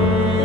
Oh.